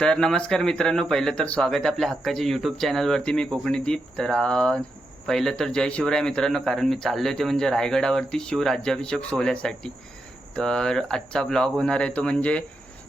तर नमस्कार मित्रांनो पहिलं तर स्वागत आहे आपल्या हक्काच्या यूट्यूब चॅनलवरती मी कोकणीदीप तर पहिलं तर जय शिवराय मित्रांनो कारण मी चाललो होते म्हणजे रायगडावरती शिवराज्याभिषेक सोहळ्यासाठी. तर आजचा ब्लॉग होणार आहे तो म्हणजे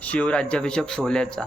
शिवराज्याभिषेक सोहळ्याचा.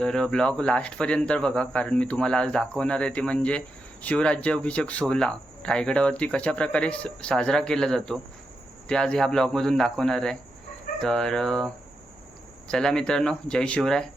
तर ब्लॉग लास्टपर्यंत बघा कारण मी तुम्हाला आज दाखवणार आहे ते म्हणजे शिवराज्याभिषेक सोहळा. रायगडावरती कशा प्रकारे स साजरा केला जातो ते आज ह्या ब्लॉगमधून दाखवणार आहे. तर चला मित्रांनो जय शिवराय.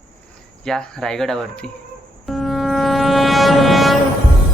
या रायगडावरती.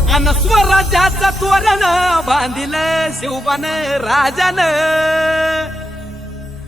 स्वराज्याचा स्वराज्याचं तोरण बांधिल शिवबान राजान.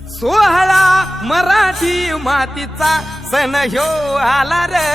सोहळा मराठी मातीचा सण ह्यो आला रे.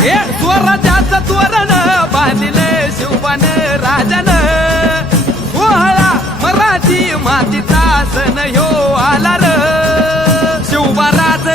हे स्वराज्याचं तोरण बांधिल शिवबान राजान. मराठी मातीचा सण यो आला र. शिवबाराज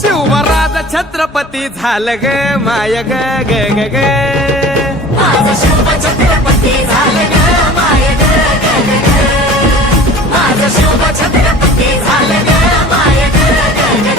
शिवबाराज छत्रपती झालं ग माय ग ग ग ग. छत्रपती झालं ग माय ग ग ग माझं शिव छत्रपती झालं ग माय ग ग ग.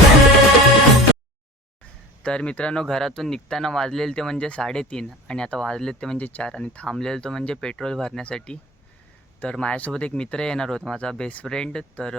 तर मित्रांनो घरातून निघताना वाजलेले ते म्हणजे साडेतीन आणि आता वाजलेत ते म्हणजे चार आणि थांबलेलं तो म्हणजे पेट्रोल भरण्यासाठी. तर माझ्यासोबत एक मित्र येणार होता माझा बेस्ट फ्रेंड तर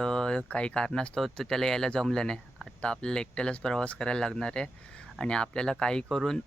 काही कारणास्तव तर त्याला यायला जमलं नाही. आत्ता आपल्याला एकट्यालाच प्रवास करायला लागणार आहे आणि आपल्याला काही करून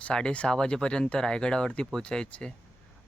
साडेसहा वाजेपर्यंत रायगडावरती पोचायचे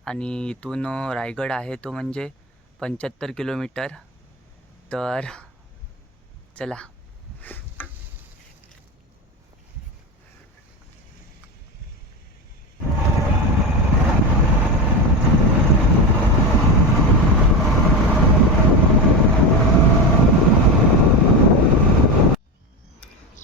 आणि इथून रायगड आहे तो म्हणजे पंच्याहत्तर किलोमीटर. तर चला.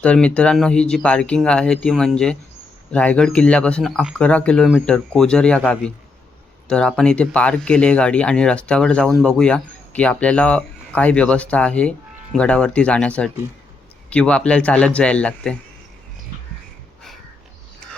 तर मित्रांनो ही जी पार्किंग आहे ती म्हणजे रायगड किल्ल्यापासून अकरा किलोमीटर कोजर या गावी. तर आपण इथे पार्क केली आहे गाडी आणि रस्त्यावर जाऊन बघूया की आपल्याला काय व्यवस्था आहे गडावरती जाण्यासाठी किंवा आपल्याला चालत जायला लागते.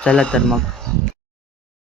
चला तर मग.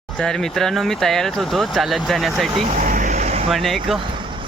तर मित्रांनो मी तयारच होतो चालत जाण्यासाठी. पण एक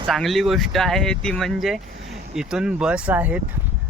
चांगली गोष्ट आहे ती म्हणजे इथून बस आहेत.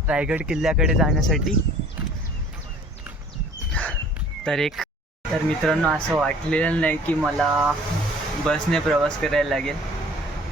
रायगड किल्ल्याकडे जाण्यासाठी. तर एक तर मित्रांनो असं वाटलेलं नाही की मला बसने प्रवास करायला लागेल.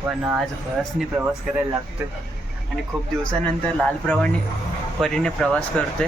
पण आज बसने प्रवास करायला लागतोय. आणि खूप दिवसानंतर लाल प्रवाणी परीने प्रवास करतोय.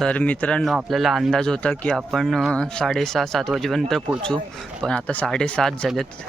तर मित्रांनो आपल्याला अंदाज होता की आपण साडेसहा सात वाजेपर्यंत पोचू पण आता साडेसात झालेत.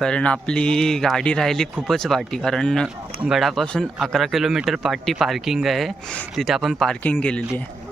कारण आपली गाडी राहिली खूपच पाठी कारण गडापासून अकरा किलोमीटर पाठी पार्किंग आहे तिथे आपण पार्किंग केलेली आहे.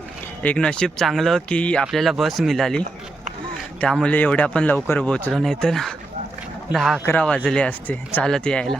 एक नशीब चांगलं की आपल्याला बस मिळाली. त्यामुळे एवढ्या आपण लवकर पोचलो नाही तर दहा अकरा वाजले असते चालत यायला.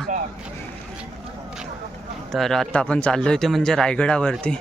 तर आता आपण चाललो आहे ते म्हणजे रायगडावरती.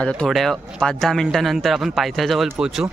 आता थोड्या पाच दहा मिनटानंतर आपण पायथ्याजवळ पोचू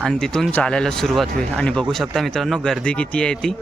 आणि तिथून चालायला सुरुवात होईल. आणि बघू शकता मित्रांनो गर्दी किती आहे ती.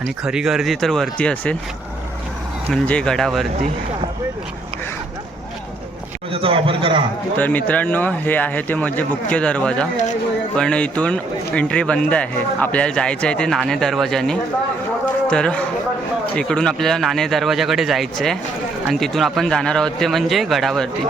आणि खरी गर्दी तर वरती असेल म्हणजे गडावरती. तर मित्रांनो हे आहे ते म्हणजे मुख्य दरवाजा. पण इथून एंट्री बंद आहे. आपल्याला जायचं आहे ते नाणे दरवाजाने तर इकडून आपल्याला नाणे दरवाजाकडे जायचं आहे. आणि तिथून आपण जाणार आहोत ते म्हणजे गडावरती.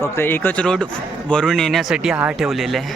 फक्त एकच रोड वरून येण्यासाठी हा ठेवलेला आहे.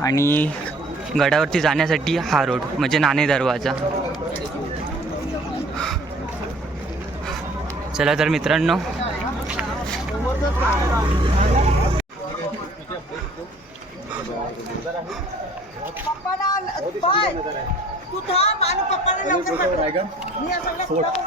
आणि गडावरती जाण्यासाठी हा रोड म्हणजे नाणे दरवाजा. चला तर मित्रांनो.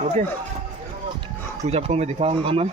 ओके. कुछ आपको मैं दिखाऊंगा मैं.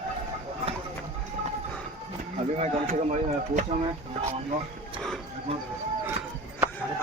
अभी मैं कम से कम अभी पूछा मैं आऊँगा और वहाँ से सेवन किलोमीटर चल के आया चल के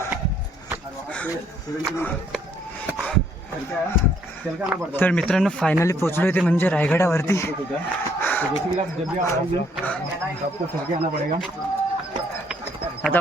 आना पड़ता तर मित्रांनो फायनली पोचलो ते म्हणजे रायगडावरती. आता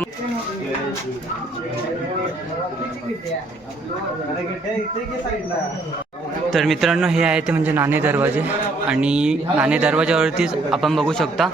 तर मित्रांनो हे आहे ते म्हणजे नाणे दरवाजे. आणि नाणे दरवाजावरतीच आपण बघू शकता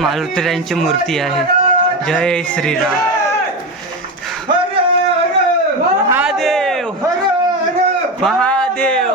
मारुतीरायांची मूर्ती आहे. जय श्रीराम महादेव महादेव.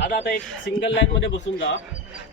आता आता एक सिंगल लाईन मध्ये बसून जा.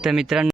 तर मित्रांनो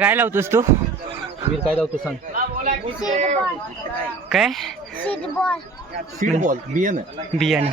काय लावतोस तू? वीर काय लावतो सांग. काय? बियाणं. बियाणं?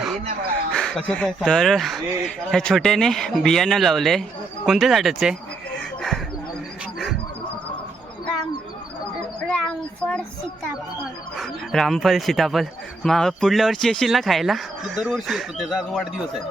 तर ह्या छोट्याने बियाणं लावलंय. कोणत्या झाडाचं रामफळ सीताफळ. रामफल सीताफल मग पुढल्या वर्षी येशील ना खायला? तो दरवर्षी येतो त्याचा आज वाढदिवस आहे.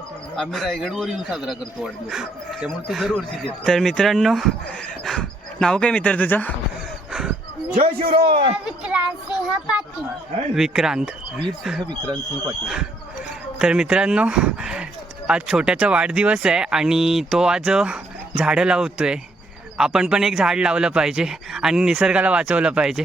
आम्ही रायगडवर येऊन साजरा करतो वाढदिवस. त्यामुळे तो दरवर्षी येतो. तर मित्रांनो नाव काय मित्र तुझं? जय शिवराय विक्रांत सिंह पाटील. विक्रांत. वीर सिंह विक्रांत सिंह पाटील. तर मित्रांनो आज छोट्याचा वाढदिवस आहे आणि तो आज झाडं लावतोय. आपण पण एक झाड लावलं पाहिजे आणि निसर्गाला वाचवलं पाहिजे.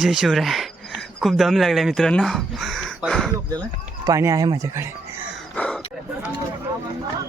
जय शिवराय. खूप दम लागलाय मित्रांनो. पाणी आहे माझ्याकडे.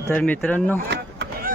तर मित्रांनो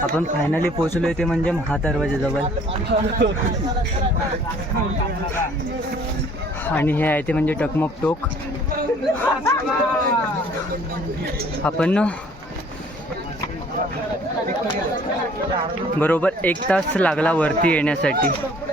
आपण फायनली पोचलो ते म्हणजे महादरवाजाजवळ. आणि हे आहे ते म्हणजे टकमक टोक. आपण ना बरोबर एक तास लागला वरती येण्यासाठी.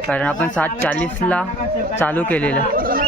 कारण आपण सात चाळीसला चालू केलेलं.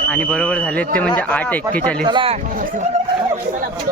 आणि बरोबर झाले ते म्हणजे आठ एक्केचाळीस.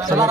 चला.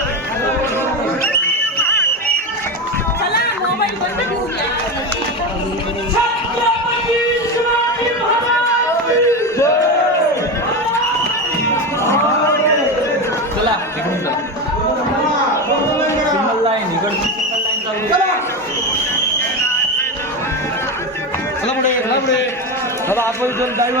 मित्रांनो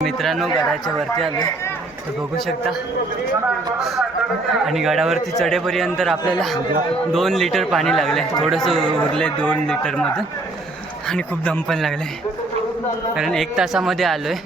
मित्रांनो गडाच्या वरती आलो तर बघू शकता. आणि गडावरती चढेपर्यंत आपल्याला दोन लिटर पाणी लागले थोडंसं उरले दोन लिटरमधून आणि खूप दम पण लागले कारण एक तासामध्ये आलो आहे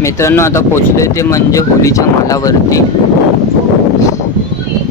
मित्रांनो आता पोचले ते म्हणजे होलीच्या मालावरती.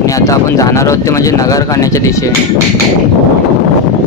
आणि आता आपण जाणार आहोत ते म्हणजे नगारखान्याच्या दिशेने.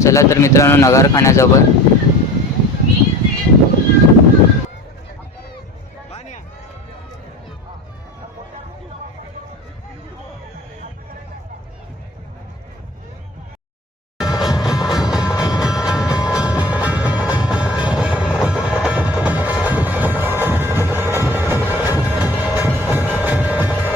चला तर मित्रांनो नगारखान्याजवळ.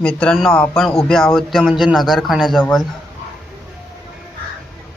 मित्रांनो आपण उभे आहोत ते म्हणजे नगरखान्याजवळ.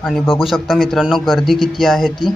आणि बघू शकता मित्रांनो गर्दी किती आहे ती.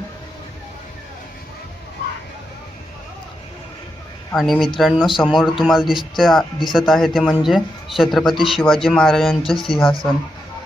आणि मित्रांनो समोर तुम्हाला दिसते दिसत आहे ते म्हणजे छत्रपती शिवाजी महाराजांचे सिंहासन.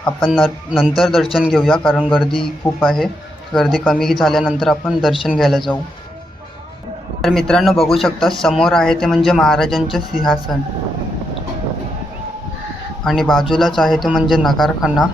आपण न नंतर दर्शन घेऊया कारण गर्दी खूप आहे. गर्दी कमी झाल्यानंतर आपण दर्शन घ्यायला जाऊ. तर मित्रांनो बघू शकता समोर आहे ते म्हणजे महाराजांचे सिंहासन. आणि बाजूलाच आहे ते म्हणजे नगारखाना.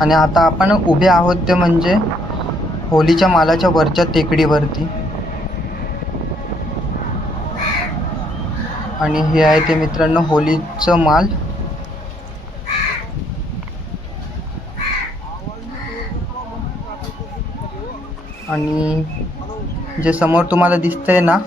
आणि आता आपण उभे आहोत ते म्हणजे होलीच्या मालाच्या वरच्या टेकडीवरती. आणि हे आहे ते मित्रांनो होलीचं माल. आणि जे समोर तुम्हाला दिसतंय ना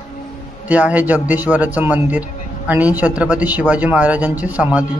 ते आहे जगदीश्वराचं मंदिर. आणि छत्रपती शिवाजी महाराजांची समाधी.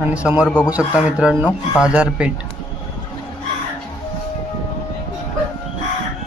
आणि समोर बघू शकता मित्रांनो बाजारपेठ.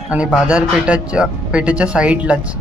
आणि बाजारपेठाच्या पेठेच्या साईडलाच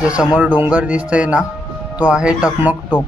जो समोर डोंगर दिसतंय ना तो आहे टकमक टोक.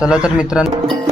चला तर मित्रांनो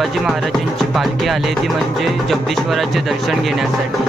शिवाजी महाराजांची पालखी आली ती म्हणजे जगदीश्वराचे दर्शन घेण्यासाठी.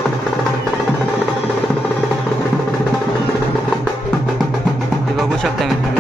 ते बघू शकता मित्रांनो.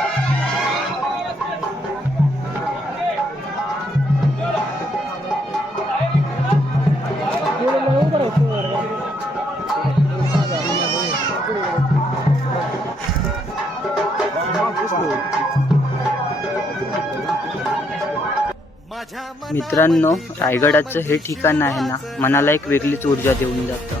मित्रांनो रायगडाचं हे ठिकाण आहे ना मनाला एक वेगळीच ऊर्जा देऊन जातं.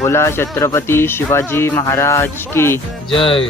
बोला छत्रपती शिवाजी महाराज की. जय.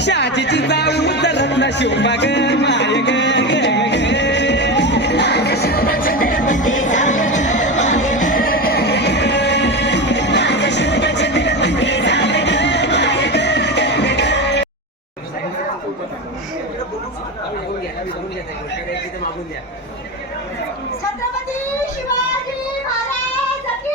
शाजीची जाऊ चलत ना शिवबा ग माय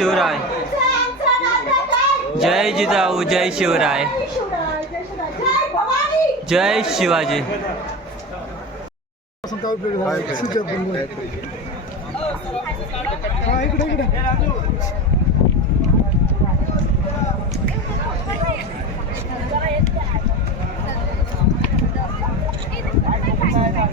शिवराय. जय जिजाऊ जय शिवराय. जय शिवाजी.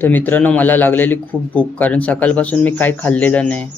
तर मित्रांनो मला लागलेली खूप भूक कारण सकाळपासून मी काही खाल्लेलं नाही.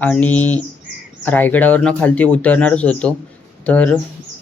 आणि रायगडावरनं खालती उतरणारच होतो. तर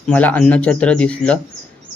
मला अन्नछत्र दिसलं.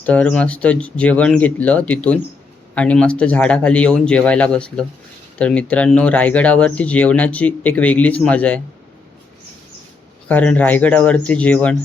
तर मस्त जेवण घेतलं तिथून आणि मस्त झाडाखाली येऊन जेवायला बसलो. तर मित्रांनो रायगडावरती जेवणाची एक वेगळीच मजा आहे. कारण रायगडावरती जेवण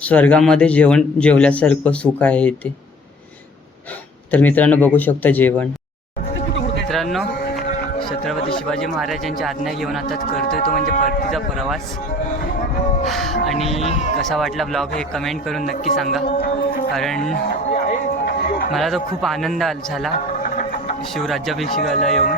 स्वर्गामध्ये जेवण जेवल्यासारखं सुख आहे इथे. तर मित्रांनो बघू शकता जेवण. मित्रांनो छत्रपती शिवाजी महाराजांची आज्ञा घेऊन आता करतोय तो म्हणजे परतीचा प्रवास. आणि कसा वाटला ब्लॉग हे कमेंट करून नक्की सांगा. कारण मला तो खूप आनंद झाला शिवराज्याभिषेकाला येऊन.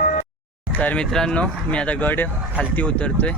तर मित्रांनो मी आता गड खालती उतरतोय.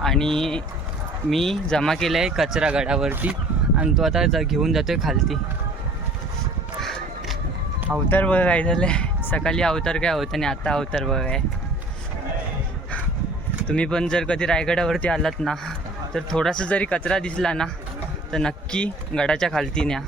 आणि मी जमा केला आहे कचरा गडावरती. आणि तो आता ज- घेऊन जातोय खालती. अवतार बघा काय झालं आहे. सकाळी अवतार काय होतं आणि आता अवतार बघा आहे तुम्ही पण जर कधी रायगडावरती आलात ना तर थोडासा जरी कचरा दिसला ना तर नक्की गडाच्या खालती न्या.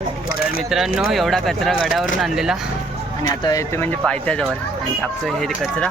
तर मित्रांनो एवढा कचरा गडावरून आणलेला आणि आता येते म्हणजे पायथ्याजवळ आणि टाकतो हे कचरा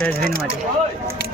डस्टबिनमध्ये.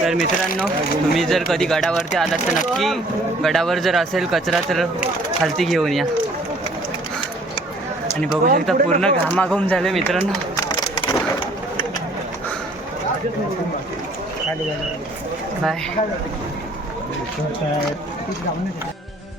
तर मित्रांनो तुम्ही जर कधी गडावरती आलात तर नक्की गडावर जर असेल कचरा तर खालती घेऊन या. आणि बघू शकता पूर्ण घामाघूम झालं मित्रांनो. बाय.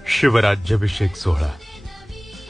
शिवराज्याभिषेक सोहळा.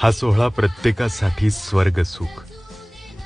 हा सोहळा प्रत्येकासाठी स्वर्ग सुख.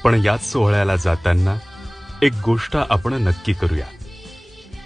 पण याच सोहळ्याला जाताना एक गोष्ट आपण नक्की करूया.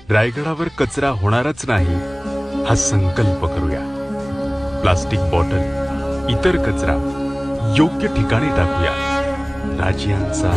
रायगडावर कचरा होणारच नाही हा संकल्प करूया. प्लास्टिक बॉटल इतर कचरा योग्य ठिकाणी टाकूया. राजियांचा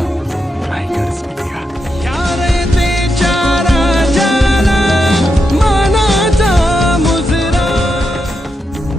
रायगड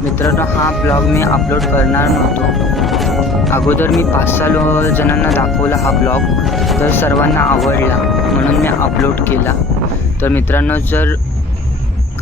मित्रांनो हा ब्लॉग मी अपलोड करणार नव्हतो. अगोदर मी पाच सहा लो जणांना दाखवला हा ब्लॉग तर सर्वांना आवडला म्हणून मी अपलोड केला. तर मित्रांनो जर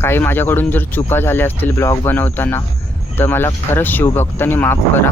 काही माझ्याकडून जर चुका झाल्या असतील ब्लॉग बनवताना तर मला खरंच शिवभक्तांनी माफ करा.